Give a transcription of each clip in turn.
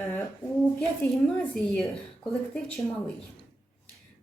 Е, У п'ятій гімназії колектив чималий.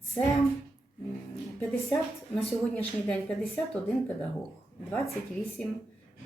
Це 50 на сьогоднішній день 51 педагог, 28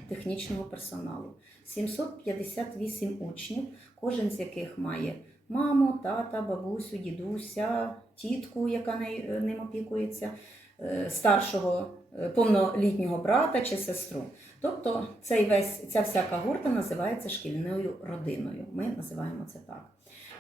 технічного персоналу, 758 учнів, кожен з яких має маму, тата, бабусю, дідуся, тітку, яка ним опікується, е, старшого е, повнолітнього брата чи сестру. Тобто цей весь, ця вся когорта називається шкільною родиною. Ми називаємо це так.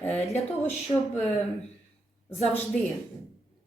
Е, Для того, щоб е, завжди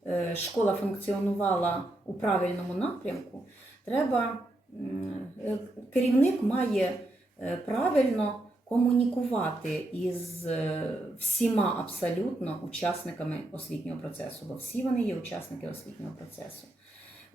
е, школа функціонувала у правильному напрямку, треба е, керівник має е, правильно комунікувати із е, всіма абсолютно учасниками освітнього процесу, бо всі вони є учасники освітнього процесу.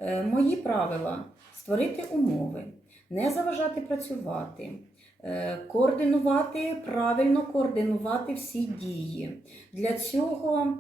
Е, Мої правила створити умови, не заважати працювати, е, координувати, правильно координувати всі дії. Для цього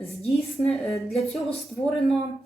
здійсне, е, для цього створено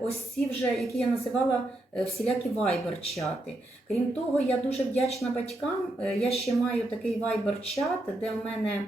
ось ці вже, які я називала всілякі вайбер-чати. Крім того, я дуже вдячна батькам. Я ще маю такий вайбер-чат, де в мене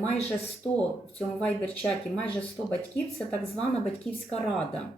майже 100 в цьому вайбер-чаті, майже 100 батьків. Це так звана батьківська рада,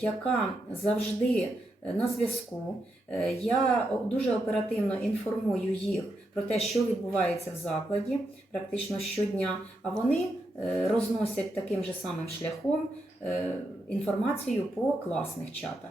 яка завжди е, на зв'язку. Е, Я дуже оперативно інформую їх про те, що відбувається в закладі, практично щодня. А вони е, розносять таким же самим шляхом е, інформацію по класних чатах.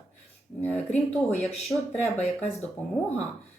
Е, Крім того, якщо треба якась допомога, е,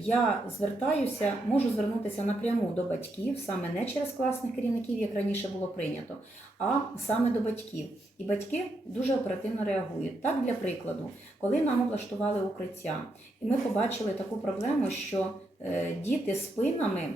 я звертаюся, можу звернутися напряму до батьків, саме не через класних керівників, як раніше було прийнято, а саме до батьків. І батьки дуже оперативно реагують. Так, для прикладу, коли нам облаштували укриття, і ми побачили таку проблему, що е, діти спинами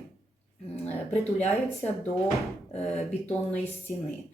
е, притуляються до е, бетонної стіни.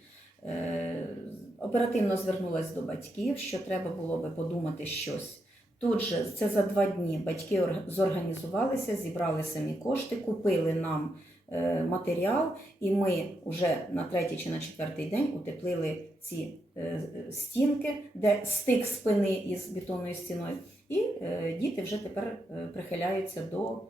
Е, Оперативно звернулася до батьків, що треба було би подумати щось. Тут же це за два дні батьки зорганізувалися, зібрали самі кошти, купили нам е, матеріал, і ми вже на третій чи на четвертий день утеплили ці е, стінки, де стик спини із бетонною стіною, і е, діти вже тепер прихиляються до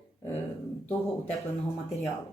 того утепленого матеріалу.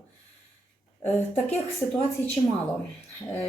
Таких ситуацій чимало.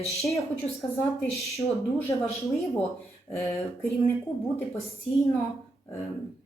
Ще я хочу сказати, що дуже важливо керівнику бути постійно,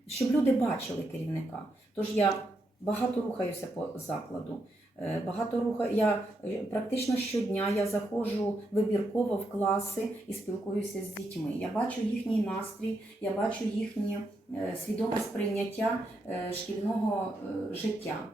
щоб люди бачили керівника. Тож я багато рухаюся по закладу. е, Багато рухаю. Я е, практично щодня я заходжу вибірково в класи і спілкуюся з дітьми. Я бачу їхній настрій, я бачу їхнє е, свідоме сприйняття шкільного життя.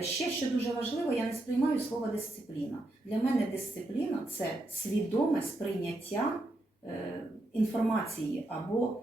Ще що дуже важливо, я не сприймаю слово дисципліна. Для мене дисципліна це свідоме сприйняття інформації або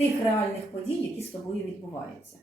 тих реальних подій, які з тобою відбуваються.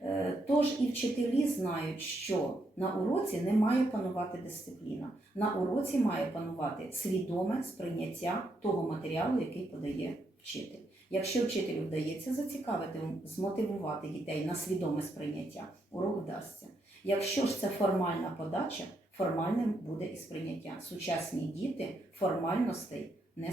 Е, Тож і вчителі знають, що на уроці не має панувати дисципліна. На уроці має панувати свідоме сприйняття того матеріалу, який подає вчитель. Якщо вчителю вдається зацікавити, змотивувати дітей на свідоме сприйняття, урок вдасться. Якщо ж це формальна подача, формальним буде і сприйняття. Сучасні діти формальностей не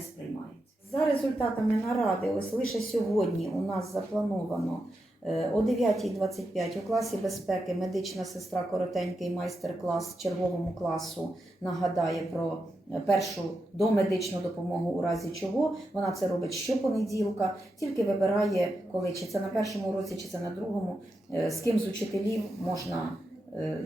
сприймають. За результатами наради, ось лише сьогодні у нас заплановано е, о 9.25 у класі безпеки медична сестра коротенький майстер-клас черговому класу нагадає про е, першу домедичну допомогу у разі чого. Вона це робить щопонеділка, тільки вибирає, коли чи це на першому уроці, чи це на другому, е, з ким з учителів можна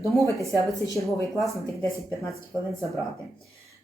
домовитися, аби цей черговий клас на тих 10-15 хвилин забрати.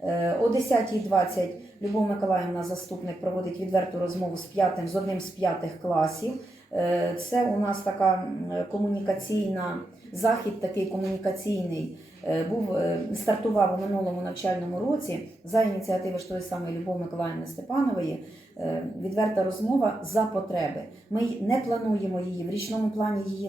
Е, О 10.20 Любов Миколаївна, заступник, проводить відверту розмову з п'ятим, з одним з п'ятих класів. Е, Це у нас така комунікаційна захід, такий комунікаційний. е, Був е, стартував у минулому навчальному році за ініціативи ж тої самої Любов Миколаївни Степанової. е, Відверта розмова за потреби. Ми не плануємо її, в річному плані її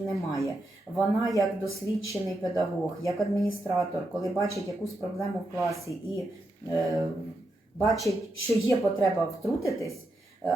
немає. Вона, як досвідчений педагог, як адміністратор, коли бачить якусь проблему в класі і е, бачить, що є потреба втрутитись,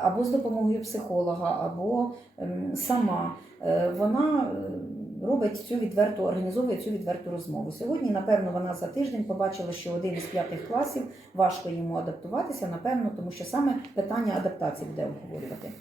або з допомогою психолога, або ем, сама, вона робить цю відверту, організовує цю відверту розмову. Сьогодні, напевно, вона за тиждень побачила, що один із п'ятих класів важко йому адаптуватися, напевно, тому що саме питання адаптації буде обговорювати.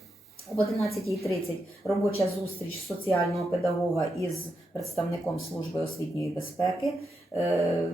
Об 11.30 робоча зустріч соціального педагога із представником служби освітньої безпеки. Е,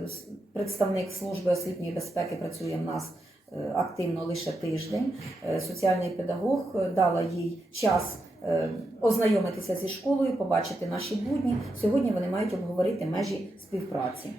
Представник служби освітньої безпеки працює в нас е, активно лише тиждень. Е, Соціальний педагог дала їй час ознайомитися зі школою, побачити наші будні. Сьогодні вони мають обговорити межі співпраці.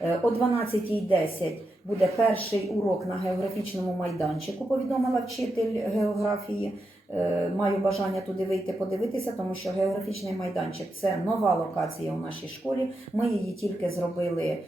Е, О 12.10 буде перший урок на географічному майданчику, повідомила вчитель географії. Е, Маю бажання туди вийти подивитися, тому що географічний майданчик це нова локація у нашій школі. Ми її тільки зробили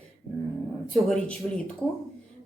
цьогоріч влітку.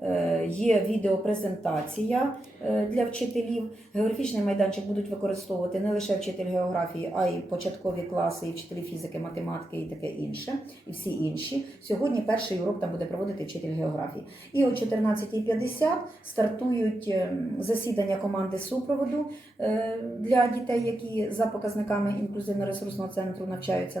Е, Є відеопрезентація е, для вчителів. Географічний майданчик будуть використовувати не лише вчитель географії, а й початкові класи, і вчителі фізики, математики і таке інше, і всі інші. Сьогодні перший урок там буде проводити вчитель географії. І о 14.50 стартують е, засідання команди супроводу е, для дітей, які за показниками інклюзивно-ресурсного центру навчаються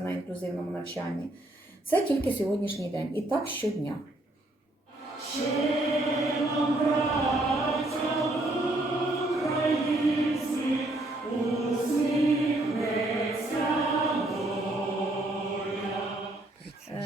на інклюзивному навчанні. Це тільки сьогоднішній день. І так щодня. Е,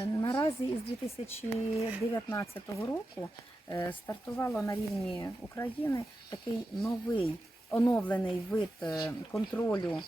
Наразі із 2019 року е, стартувало на рівні України такий новий оновлений вид е, контролю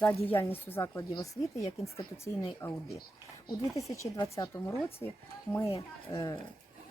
за діяльністю закладів освіти як інституційний аудит. У 2020 році ми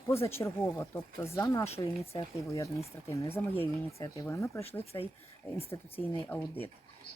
позачергово, тобто за нашою ініціативою адміністративною, за моєю ініціативою, ми пройшли цей інституційний аудит.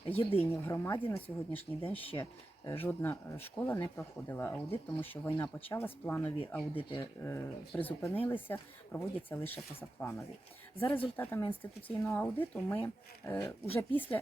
Єдині в громаді на сьогоднішній день ще е, жодна е, школа не проходила аудит, тому що війна почалась, планові аудити е, призупинилися, проводяться лише позапланові. За результатами інституційного аудиту, ми е, уже після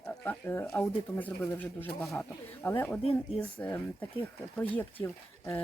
аудиту ми зробили вже дуже багато. Але один із е, таких проєктів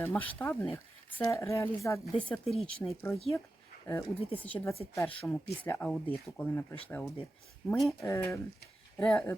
масштабних це реалізація десятирічний проєкт. е, У 2021-му, після аудиту, коли ми пройшли аудит, ми е,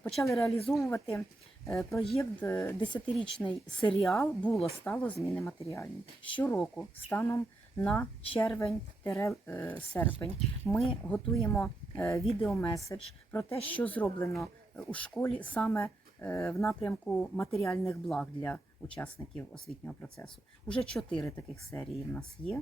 почали реалізовувати е, проєкт десятирічний серіал було стало зміни матеріальні. Щороку, станом на червень-серпень, ми готуємо відеомеседж про те, що зроблено у школі саме в напрямку матеріальних благ для учасників освітнього процесу. Уже чотири таких серії в нас є.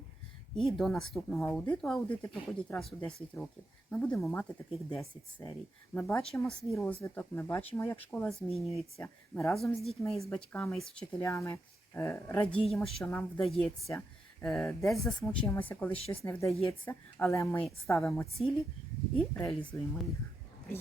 І до наступного аудиту, аудити проходять раз у 10 років. Ми будемо мати таких 10 серій. Ми бачимо свій розвиток, ми бачимо, як школа змінюється. Ми разом з дітьми з батьками, і з вчителями е, радіємо, що нам вдається. Е, Десь засмучуємося, коли щось не вдається, але ми ставимо цілі і реалізуємо їх.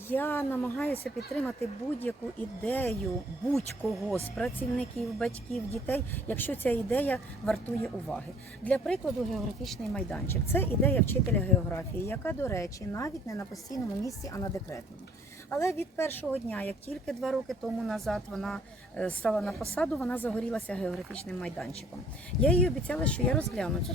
Я намагаюся підтримати будь-яку ідею будь-кого з працівників, батьків, дітей, якщо ця ідея вартує уваги. Для прикладу, географічний майданчик це ідея вчителя географії, яка, до речі, навіть не на постійному місці, а на декретному. Але від першого дня, як тільки два роки тому назад вона е, стала на посаду, вона загорілася географічним майданчиком. Я їй обіцяла, що я розгляну цю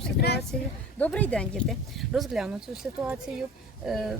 ситуацію. Добрий день, діти. Розгляну цю ситуацію. Е,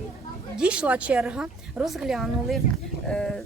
Дійшла черга, розглянули. Е,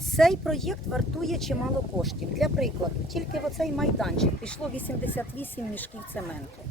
Цей проєкт вартує чимало коштів. Для прикладу, тільки в оцей майданчик пішло 88 мішків цементу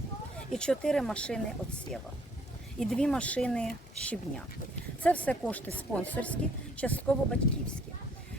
і 4 машини отсєва, і 2 машини щебня. Це все кошти спонсорські, частково батьківські.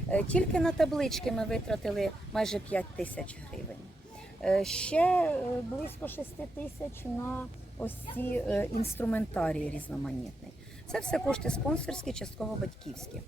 Е, Тільки на таблички ми витратили майже 5 тисяч гривень. Ще близько 6 тисяч на ось ці е, інструментарії різноманітний. Це все кошти спонсорські, частково батьківські.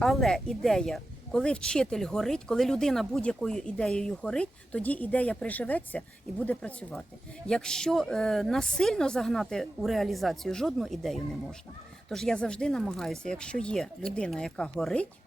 Але ідея, коли вчитель горить, коли людина будь-якою ідеєю горить, тоді ідея приживеться і буде працювати. Якщо е, насильно загнати у реалізацію, жодну ідею не можна. Тож я завжди намагаюся, якщо є людина, яка горить,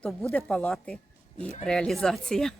то буде палати і реалізація.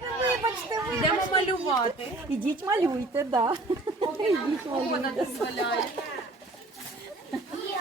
Вибачте, Йдемо малювати. ідіть малюйте, да.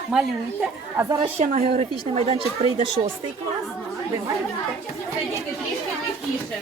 Малюйте. А зараз ще на географічний майданчик прийде шостий клас. Ви малюйте. Це діти трішки тихіше.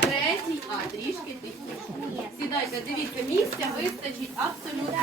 Третій, а трішки тихіше. Сідайте, дивіться, місця вистачить абсолютно.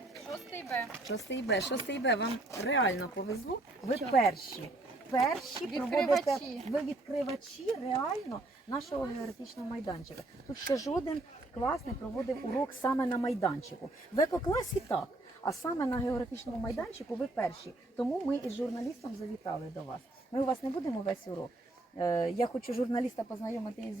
Шостий Б. Шостий Б, шостий Б, вам реально повезло. Ви перші. Перші Відкривачі. проводите, ви відкривачі реально нашого географічного майданчика. Тут ще жоден клас не проводив урок саме на майданчику. В екокласі так, а саме на географічному майданчику ви перші. Тому ми із журналістом завітали до вас. Ми у вас не будемо весь урок. Е, Я хочу журналіста познайомити із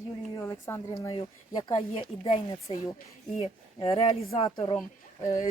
Юлією Олександрівною, яка є ідейницею і е, реалізатором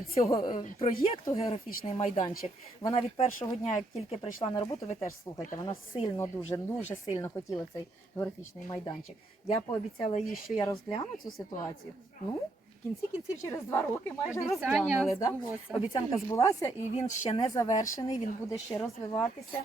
цього е, проєкту географічний майданчик. Вона від першого дня, як тільки прийшла на роботу, ви теж слухайте. Вона сильно, дуже, дуже сильно хотіла цей географічний майданчик. Я пообіцяла їй, що я розгляну цю ситуацію. Ну, в кінці кінців через два роки майже розглянули. Да? Обіцянка збулася, і він ще не завершений. Він буде ще розвиватися.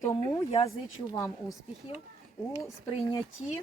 Тому я зичу вам успіхів у сприйнятті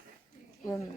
ем,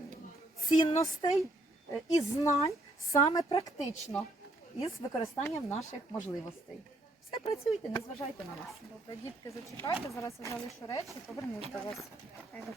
цінностей е, і знань саме практично із використанням наших можливостей. Все працюйте, не зважайте на нас. Добре, дітки, зачекайте, зараз я залишу речі повернусь до вас.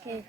Окей.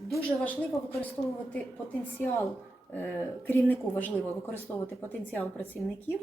Дуже важливо використовувати потенціал е, керівнику важливо використовувати потенціал працівників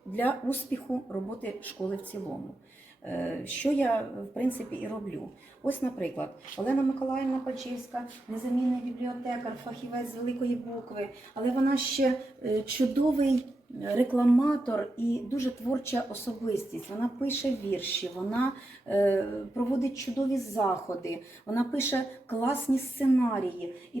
для успіху роботи школи в цілому. Е, Що я в принципі і роблю? Ось, наприклад, Олена Миколаївна Пачівська, незамінний бібліотекар, фахівець з великої букви, але вона ще е, чудовий рекламатор і дуже творча особистість. Вона пише вірші, вона е, проводить чудові заходи, вона пише класні сценарії. І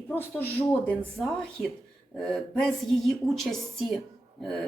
просто жоден захід без її участі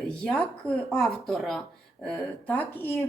як автора, так і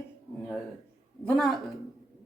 вона е,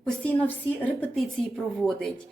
постійно всі репетиції проводить.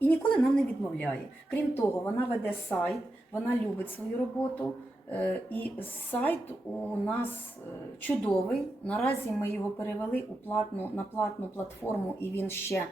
І ніколи нам не відмовляє. Крім того, вона веде сайт, вона любить свою роботу. Е, І сайт у нас е, чудовий. Наразі ми його перевели у платну, на платну платформу, і він ще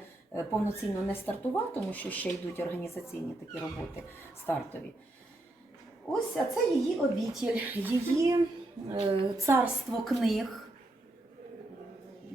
повноцінно не стартував, тому що ще йдуть організаційні такі роботи стартові. Ось, а це її обітіль, її царство книг,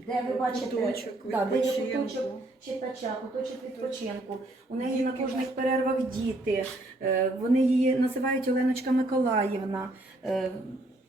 де ви бачите, Куточок да, де є куточок читача, куточок відпочинку. У неї на кожних перервах діти. Е, Вони її називають Оленочка Миколаївна. Е,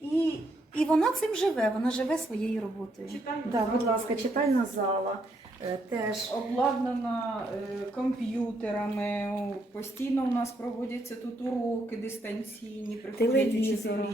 І, і вона цим живе, вона живе своєю роботою. Читальна да, будь ласка, читальна зала. е, Теж Обладнана е, комп'ютерами, постійно у нас проводяться тут уроки дистанційні, Телевізор.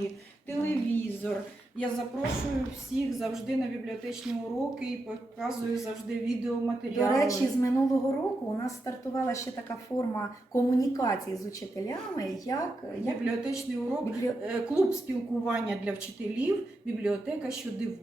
телевізор. Я запрошую всіх завжди на бібліотечні уроки і показую завжди відеоматеріали. До речі, з минулого року у нас стартувала ще така форма комунікації з учителями, як, як Бібліотечний урок, біблі... е, клуб спілкування для вчителів, бібліотека, що дивує.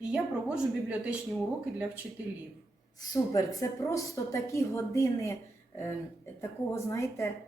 І я проводжу бібліотечні уроки для вчителів. Супер, це просто такі години е, такого, знаєте,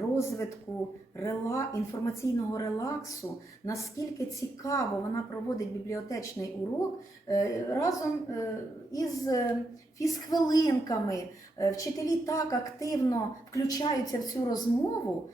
розвитку рела, інформаційного релаксу, наскільки цікаво вона проводить бібліотечний урок е, разом е, із е, фізхвилинками. Е, Вчителі так активно включаються в цю розмову.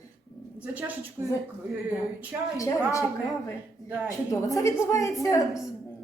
За чашечкою За- е, чаю, Чаю кави. кави. Да, Чудово. Це відбувається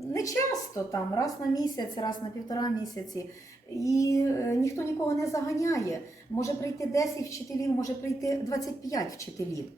не часто, там, раз на місяць, раз на півтора місяці. І е, ніхто нікого не заганяє. Може прийти 10 вчителів, може прийти 25 вчителів.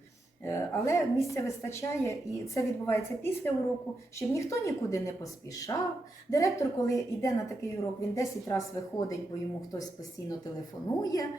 Е, Але місця вистачає, і це відбувається після уроку, щоб ніхто нікуди не поспішав. Директор, коли йде на такий урок, він 10 разів виходить, бо йому хтось постійно телефонує.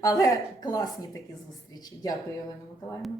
Але класні такі зустрічі. Дякую, Олена Миколаївна.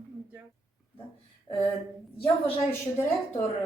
Е, Я вважаю, що директор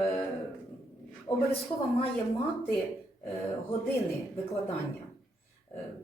обов'язково має мати години викладання. Е,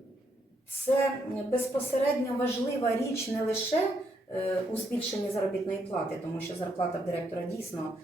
Це безпосередньо важлива річ не лише е, у збільшенні заробітної плати, тому що зарплата в директора дійсно,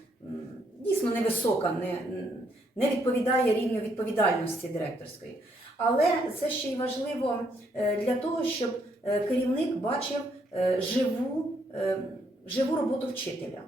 дійсно невисока, не, не відповідає рівню відповідальності директорської. Але це ще й важливо е, для того, щоб керівник бачив живу, живу роботу вчителя.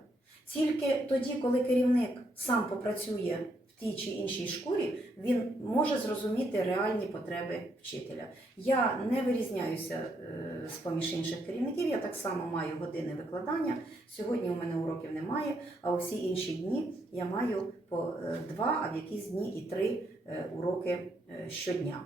Тільки тоді, коли керівник сам попрацює тій чи іншій школі, він може зрозуміти реальні потреби вчителя. Я не вирізняюся е, з поміж інших керівників, я так само маю години викладання. Сьогодні у мене уроків немає, а у всі інші дні я маю по е, два, а в якісь дні і три е, уроки щодня.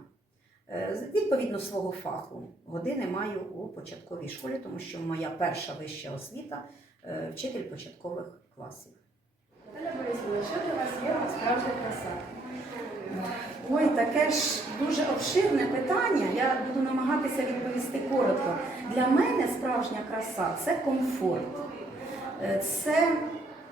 Відповідно свого фаху години маю у початковій школі, тому що моя перша вища освіта вчитель початкових класів. Наталя Борисівна, що для вас є справжня краса? Ой, таке ж дуже обширне питання. Я буду намагатися відповісти коротко. Для мене справжня краса це комфорт, Е, це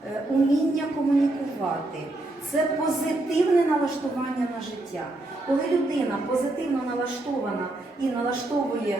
е, уміння комунікувати, це позитивне налаштування на життя. Коли людина позитивно налаштована і налаштовує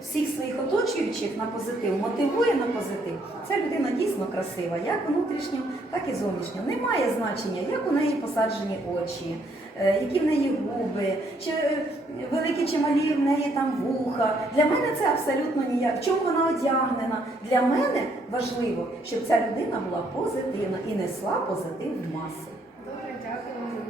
всіх своїх оточуючих на позитив, мотивує на позитив, ця людина дійсно красива, як внутрішньо, так і зовнішньо. Немає значення, як у неї посаджені очі, е, які в неї губи, чи е, великі чи малі в неї там вуха. Для мене це абсолютно ніяк. В чому вона одягнена? Для мене важливо, щоб ця людина була позитивна і несла позитив в маси. Добре, дякую.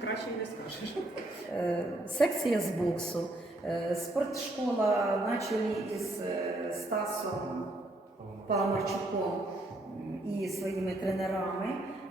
Краще не скажеш. Е, секція з боксу, е, спортшкола на чолі із е, Стасом Паламарчуком і своїми тренерами.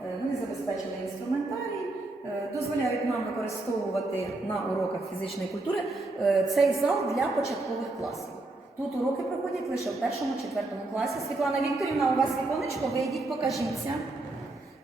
Е, Вони забезпечили інструментарій, е, дозволяють нам використовувати на уроках фізичної культури е, цей зал для початкових класів. Тут уроки проходять лише в першому, четвертому класі. Світлана Вікторівна, у вас віконечко, вийдіть, покажіться.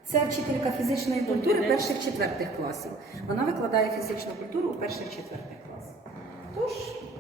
Це вчителька фізичної культури перших четвертих класів. Вона викладає фізичну культуру у перших четвертих класах. Тож,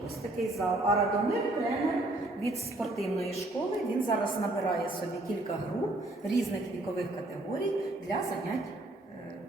ось такий зал. А Радомир тренер від спортивної школи. Він зараз набирає собі кілька груп різних вікових категорій для занять е,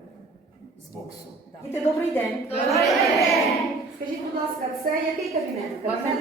з боксу. Діти, добрий день. Добрий день. Скажіть, будь ласка, це який кабінет? Кабінет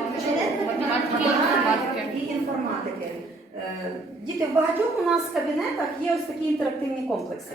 Математики. математики і інформатики. Е, Діти, в багатьох у нас в кабінетах є ось такі інтерактивні комплекси.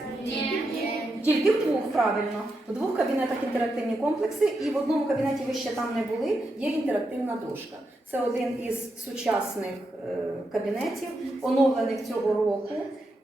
Тільки в двох, правильно. В двох кабінетах інтерактивні комплекси, і в одному кабінеті ви ще там не були, є інтерактивна дошка. Це один із сучасних е, кабінетів, оновлених цього року.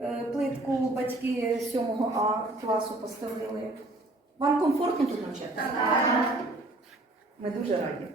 Е, Плитку батьки 7 А класу поставили. Вам комфортно тут навчатися? Так. Ми дуже раді.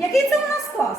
Який це у нас клас?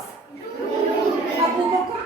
А глибока?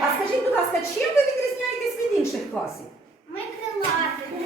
А скажіть, будь ласка, чим ви відрізняєтесь від інших класів? Ми.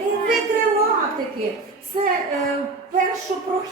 Ви крилатики. Це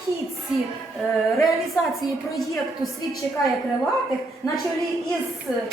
е, е, реалізації проєкту Світ чекає крилатих на чолі із е,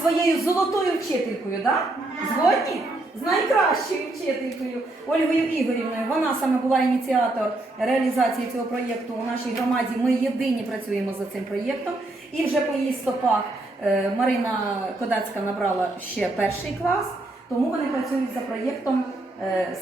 своєю золотою вчителькою, да? Згодні? З найкращою вчителькою Ольгою Ігорівною. Вона саме була ініціатор реалізації цього проєкту у нашій громаді. Ми єдині працюємо за цим проєктом. І вже по її стопах е, Марина Кодацька набрала ще перший клас, тому вони працюють за проєктом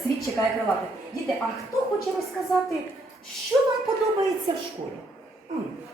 Світ чекає крилатих. Діти, а хто хоче розказати, що вам подобається в школі?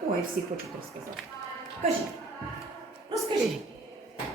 Ой, всі хочуть розказати. Кажіть. Розкажіть.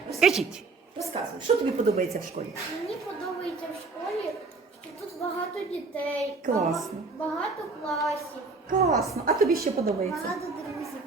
Розкажіть. Розказуй, що тобі подобається в школі? Мені подобається в школі, що тут багато дітей, Класно. багато класів, Класно. А тобі що подобається? багато друзів.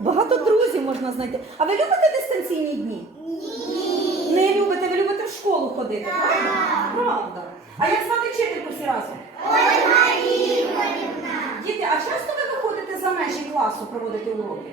Багато друзів можна знайти. А ви любите дистанційні дні? Ні. Не любите, ви любите в школу ходити, правда? Правда. А як звати вчительку всі разом? Ольга Ігорівна. Діти, а часто ви виходите за межі класу проводити уроки?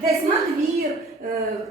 Десь на двір, е, е,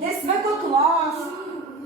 десь в екоклас.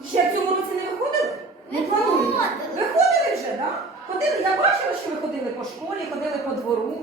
Ще в цьому році не виходили? Не плануєте? Виходили вже, так? Да? Ходили, я бачила, що ви ходили по школі, ходили по двору,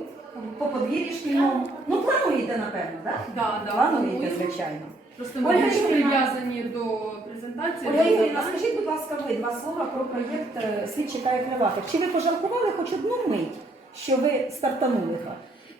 по подвір'ї шкільному. Ну, плануєте, напевно, так? Да, да, Плануєте, планую. звичайно. Просто ми більш прив'язані до презентації. Ольга до Ігорівна, скажіть, будь ласка, ви два слова про проєкт е, Світ чекає криватих. Чи ви пожалкували хоч одну мить, що ви стартанули?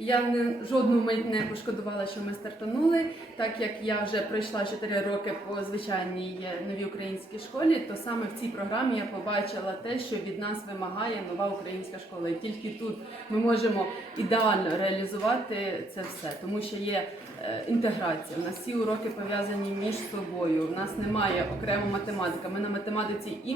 Я не жодну мить не пошкодувала, що ми стартанули. Так як я вже пройшла 4 роки по звичайній е, новій українській школі, то саме в цій програмі я побачила те, що від нас вимагає нова українська школа. І тільки тут ми можемо ідеально реалізувати це все, тому що є е, інтеграція. У нас всі уроки пов'язані між собою. У нас немає окремо математика. Ми на математиці і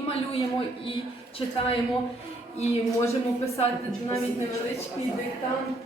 малюємо, і читаємо, і можемо писати навіть невеличкий диктант.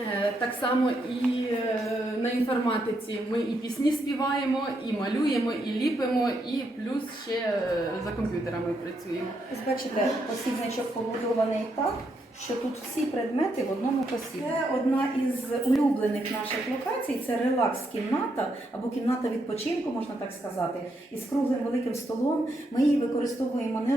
Е, Так само і е, на інформатиці ми і пісні співаємо, і малюємо, і ліпимо, і плюс ще е, за комп'ютерами працюємо. Ось бачите, посібничок побудований так, що тут всі предмети в одному посібні. Це одна із улюблених наших локацій. Це релакс-кімната або кімната відпочинку, можна так сказати. Із круглим великим столом ми її використовуємо не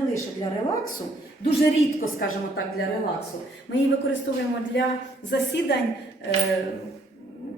лише для релаксу, дуже рідко, скажімо так, для релаксу. Ми її використовуємо для засідань. Е-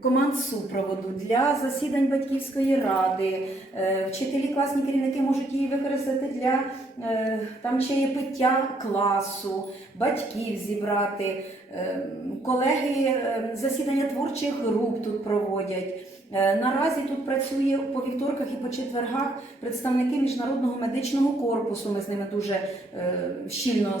Команд супроводу для засідань батьківської ради, Е, вчителі, класні керівники можуть її використати для е, там чаєпиття класу, батьків зібрати, е, колеги засідання творчих груп тут проводять. Е, Наразі тут працює по вівторках і по четвергах представники міжнародного медичного корпусу. Ми з ними дуже е, щільно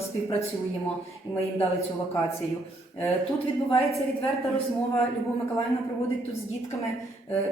співпрацюємо, і ми їм дали цю локацію. Е, Тут відбувається відверта розмова. Любов Миколаївна проводить тут з дітками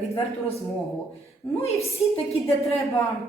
відверту розмову. Ну і всі такі, де треба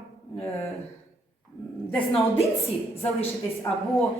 десь наодинці залишитись або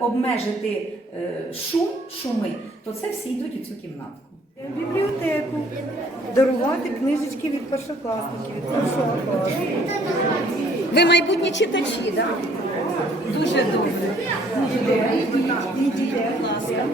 обмежити шум, шуми, то це всі йдуть у цю кімнатку. В бібліотеку дарувати книжечки від першокласників, від першого класу. Ви майбутні читачі, так? Дуже добре. Ідіть, будь ласка.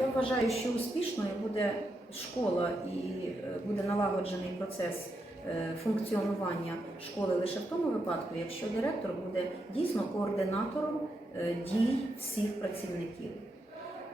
Я вважаю, що успішною буде школа і е, буде налагоджений процес е, функціонування школи лише в тому випадку, якщо директор буде дійсно координатором е, дій всіх працівників.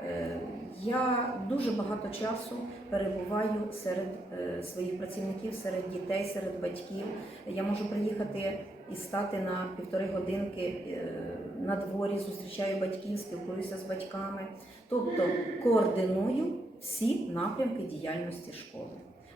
Е, Я дуже багато часу перебуваю серед е, своїх працівників, серед дітей, серед батьків. Я можу приїхати і стати на півтори годинки е, на дворі, зустрічаю батьків, спілкуюся з батьками. Тобто координую всі напрямки діяльності школи.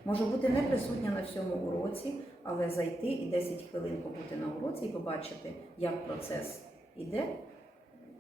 Можу бути не присутня на всьому уроці, але зайти і 10 хвилин побути на уроці і побачити, як процес іде,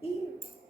і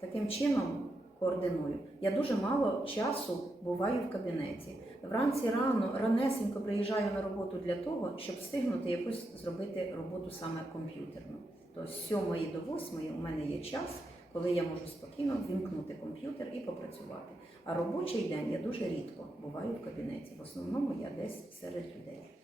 таким чином координую. Я дуже мало часу буваю в кабінеті. Вранці рано, ранесенько приїжджаю на роботу для того, щоб встигнути якусь зробити роботу саме комп'ютерну. То з 7 до 8 у мене є час, коли я можу спокійно вімкнути комп'ютер і попрацювати. А робочий день я дуже рідко буваю в кабінеті. В основному я десь серед людей.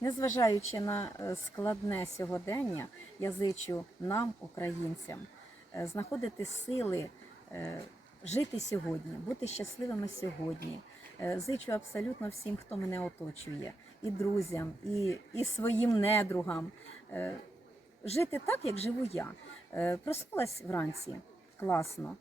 Незважаючи на е, складне сьогодення, я зичу нам, українцям, е, знаходити сили е, жити сьогодні, бути щасливими сьогодні. Е, Зичу абсолютно всім, хто мене оточує, і друзям, і, і своїм недругам. Е, Жити так, як живу я. Е, Проснулась вранці, класно,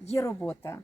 є робота.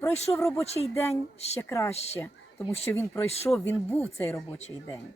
Пройшов робочий день ще краще, тому що він пройшов, він був цей робочий день.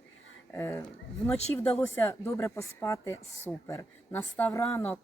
Вночі вдалося добре поспати супер. Настав ранок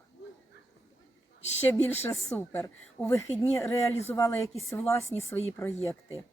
ще більше супер. У вихідні реалізувала якісь власні свої проєкти.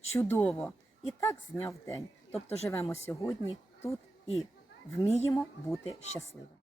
Чудово. І так зняв день. Тобто живемо сьогодні, тут і вміємо бути щасливими.